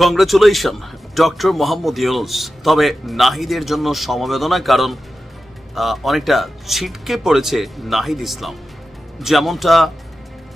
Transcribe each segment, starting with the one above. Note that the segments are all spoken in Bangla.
কংগ্রেচুলেশন ডক্টর মোহাম্মদ ইউনুস তবে নাহিদের জন্য সমবেদনা, কারণ অনেকটা ছিটকে পড়েছে নাহিদ ইসলাম। যেমনটা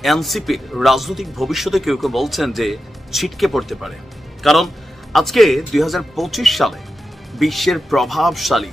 এনসিপির রাজনৈতিক ভবিষ্যতে কেউ কেউ বলছেন যে ছিটকে পড়তে পারে। কারণ, আজকে দুই হাজার পঁচিশ সালে বিশ্বের প্রভাবশালী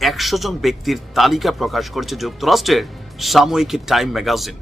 একশো জন ব্যক্তির তালিকা প্রকাশ করছে যুক্তরাষ্ট্রের সাময়িকী টাইম ম্যাগাজিন।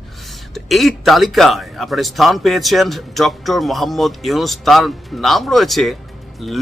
এই তালিকায় আপনার স্থান পেয়েছেন ডক্টর মোহাম্মদ ইউনুস। তার নাম রয়েছে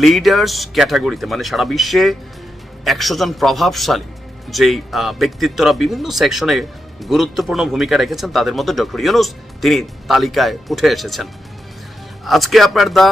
লিডার্স ক্যাটাগরিতে মানে সারা বিশ্বে একশো জন প্রভাবশালী, যেই ব্যক্তিত্বরা বিভিন্ন সেকশনে গুরুত্বপূর্ণ ভূমিকা রেখেছেন, তাদের মধ্যে ডক্টর ইউনুস তিনি তালিকায় উঠে এসেছেন। আজকে আপনার the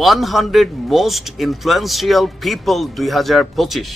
one hundred most influential people দুই হাজার পঁচিশ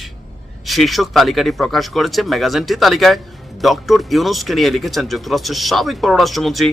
শীর্ষক তালিকাটি প্রকাশ করেছে। ম্যাগাজিনটি তালিকায় ডক্টর ইউনুসকে নিয়ে লিখেছেন যুক্তরাষ্ট্রের সাবেক পররাষ্ট্রমন্ত্রী,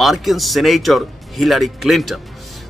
মার্কিন সেনেটর হিলারি ক্লিন্টন।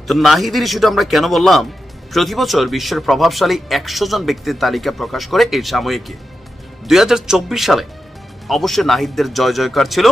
তো নাহিদের ইস্যুটা আমরা কেন বললাম? প্রতি বছর বিশ্বের প্রভাবশালী একশো জন ব্যক্তির তালিকা প্রকাশ করে এই সাময়িকী। দুই সালে অবশ্যই নাহিদদের জয় জয়কার ছিল।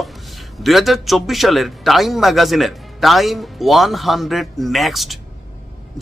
দুই হাজার চব্বিশ সালের টাইম ম্যাগাজিনের টাইম ওয়ান হান্ড্রেড নেক্সট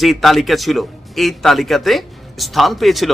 যে তালিকা ছিল, এই তালিকাতে স্থান পেয়েছিল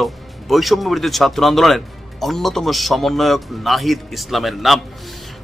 বৈষম্য বিরোধী ছাত্র আন্দোলনের অন্যতম সমন্বয়ক নাহিদ ইসলামের নাম।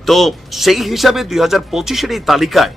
তো সেই হিসাবে দুই হাজার পঁচিশের এই তালিকায়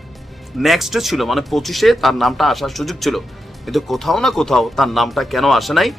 নেক্সটে ছিল মানে পঁচিশে তার নামটা আসার সুযোগ ছিল। কিন্তু কোথাও না কোথাও তার নামটা কেন আসে নাই?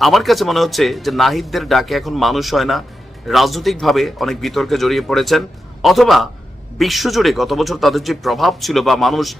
আমার কাছে মনে হচ্ছে যে নাহিদদের ডাকে এখন মানুষ হয় না। রাজনৈতিকভাবে অনেক বিতর্কে জড়িয়ে পড়েছেন। অথবা বিশ্বজুড়ে গত বছর তাদের যে প্রভাব ছিল বা মানুষ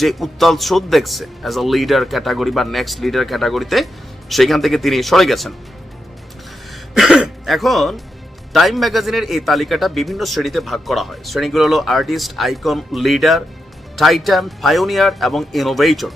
যে উত্তাল স্রোত দেখছে অ্যাজ আ লিডার ক্যাটাগরি বা নেক্সট লিডার ক্যাটাগরিতে সেখান থেকে তিনি সরে গেছেন। এখন টাইম ম্যাগাজিনের এই তালিকাটা বিভিন্ন শ্রেণীতে ভাগ করা হয়। শ্রেণীগুলো হলো artist icon leader titan pioneer এবং ইনোভেটর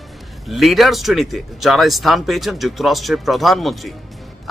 লিডার শ্রেণীতে যারা স্থান পেয়েছেন যুক্তরাষ্ট্রের প্রধানমন্ত্রী,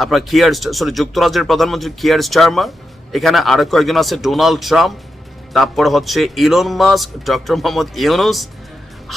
আপনার কিয়ার সরি যুক্তরাজ্যের প্রধানমন্ত্রী কিয়ার স্টারমার এখানে আরও কয়েকজন আছে ডোনাল্ড ট্রাম্প তারপর হচ্ছে Elon Musk doctor Mohammad Yunus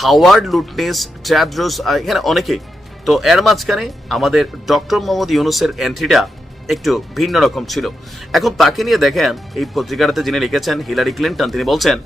Howard Lutnick Tedros এখানে অনেকেই। তো এর মাঝখানে আমাদের ডক্টর মোহাম্মদ ইউনুসের এন্ট্রিটা একটু ভিন্ন রকম ছিল। এখন তাকে নিয়ে দেখেন, এই পত্রিকাটাতে যিনি লিখেছেন হিলারি ক্লিন্টন, তিনি বলছেন,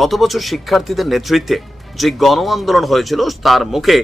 গত বছর শিক্ষার্থীদের নেতৃত্বে যে গণ আন্দোলন হয়েছিল, তার মুখে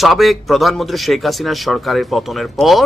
সাবেক প্রধানমন্ত্রী শেখ হাসিনার সরকারের পতনের পর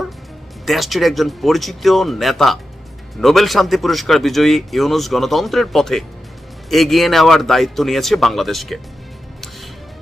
দেশটির একজন পরিচিত নেতা, নোবেল শান্তি পুরস্কার বিজয়ী ইউনুস গণতন্ত্রের পথে এগিয়ে নেওয়ার দায়িত্ব নিয়েছে বাংলাদেশকে।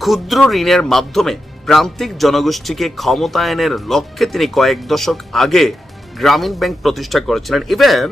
ক্ষুদ্র ঋণের মাধ্যমে প্রান্তিক জনগোষ্ঠীকে ক্ষমতায়নের লক্ষ্যে তিনি কয়েক দশক আগে গ্রামীণ ব্যাংক প্রতিষ্ঠা করেছিলেন। ইভেন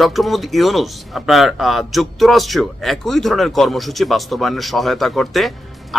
ডক্টর মোহাম্মদ ইউনুস আপনার আহ, যুক্তরাষ্ট্রীয় একই ধরনের কর্মসূচি বাস্তবায়নের সহায়তা করতে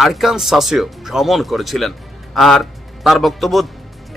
আরকান সাসেও ভ্রমণ করেছিলেন। আর তার বক্তব্য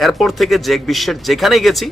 এরপর থেকে যে বিশ্বের যেখানে গেছি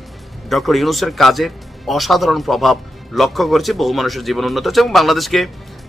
ডক্টর ইউনুসের কাজের অসাধারণ প্রভাব লক্ষ্য করেছি। বহু মানুষের জীবন উন্নত হচ্ছে এবং বাংলাদেশকে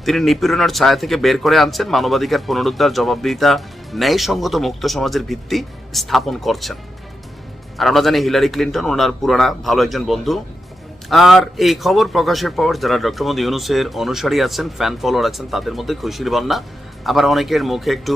তিনি নিপীড়নের ছায়া থেকে বের করে আনছেন। মানবাধিকার পুনরুদ্ধার জবাবদিহিতা ন্যায়সঙ্গত মুক্ত সমাজের ভিত্তি স্থাপন করছেন। আর আমরা জানি হিলারি ক্লিন্টন, ওনার পুরানা ভালো একজন বন্ধু। আর এই খবর প্রকাশের পর যারা ডক্টর মোহাম্মদ ইউনুসের অনুসারী আছেন ফ্যান ফলোয়ার আছেন, তাদের মধ্যে খুশির বন্যা। আবার অনেকের মুখে একটু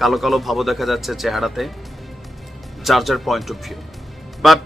কালো কালো ভাব দেখা যাচ্ছে চেহারাতে, যার যার পয়েন্ট অফ ভিউ বাট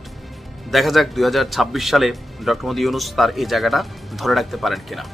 দেখা যাক দুই হাজার ছাব্বিশ সালে ডক্টর মোদী ইউনুস তার এই জায়গাটা ধরে রাখতে পারেন কিনা।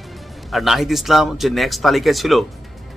আর নাহিদ ইসলাম যে নেক্সট তালিকায় ছিল,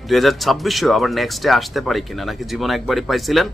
দুই হাজার ছাব্বিশেও আবার নেক্সটে আসতে পারে কিনা, নাকি জীবন একবারই পাইছিলেন?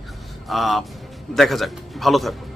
দেখা যাক। ভালো থাকুন।